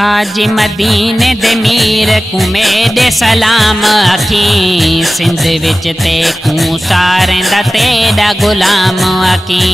हाजी मदीने दे मीर कुमे दे सलाम आखी। सिंध विच ते कू सारें दा तेरा गुलाम आखी।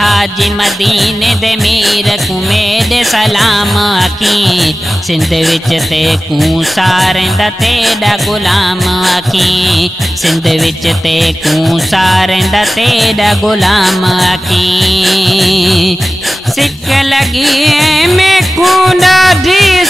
हाजी मदीने दे मीर कुमे दे सलाम आखी। सिंध विच ते कू सारें दा तेरा गुलाम आखी। सिंध विच ते कू सारें दा तेरा गुलाम आखी। सिक लगी में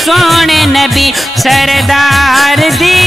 सोने नबी सरदार दी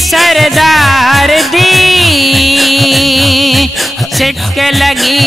सरदार दी। छिटक लगी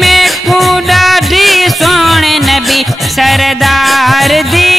में कूंडा दी सोने नबी सरदार दी,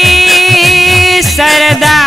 सरदार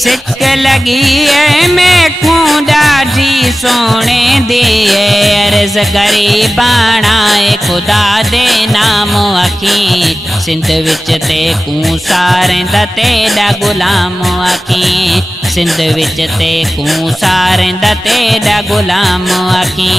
सिक है मैं कूंडा जी सोने दे अर्ज करी बाणाए खुदा दे नाम आखी सिंध विच ते कू सारें दा तेरा गुलाम आखी सिंध विच ते कू सारें दा तेरा गुलाम आखी।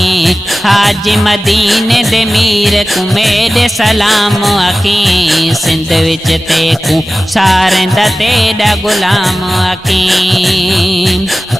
हाज मदीने दे मीर कुमे दे सलाम आखी। सिंध विच ते कू सारें दा तेरा गुलाम आखी।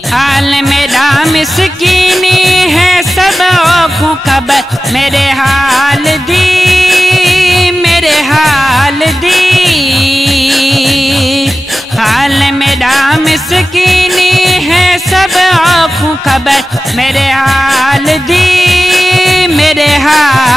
हाल मेरा मिसकीनी है सब खबर मेरे हाल दी खबर मेरे हाल दी मेरे हाल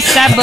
सब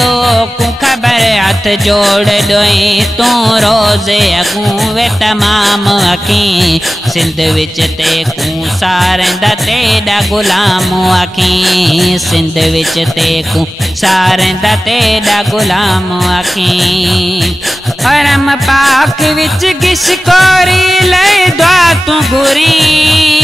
को खबर हथ जोड़ दोई। तू रोज़े अगू वे तमाम अखी। सिंध विच ते कू सारें दा तेरा गुलाम अखी। सिंध विच ते कू सारें दा तेरा गुलाम अखी। हरम पाक विच गिश कोरी ले दुआ तू गुरी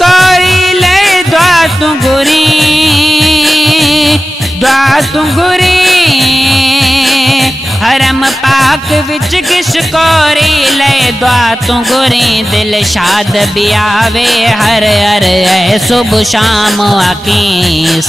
कोरी ले गुरी तू गुरी हरम पाक विच कोरी ले तू गुरी दिल शाद भी आवे हर हर सुबह शाम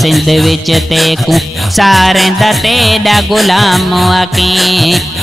सिंध विच ते सारें तेरा गुलाम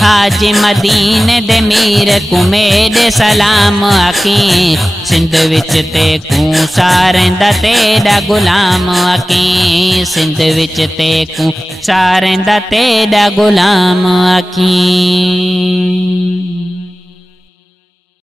हाजी मदीने दे मीर कुमे सलाम आकी। सिंध विच ते कू सारें तेरा गुलाम आकी। सिंध विच ते कू सारें तेरा गुलाम आकी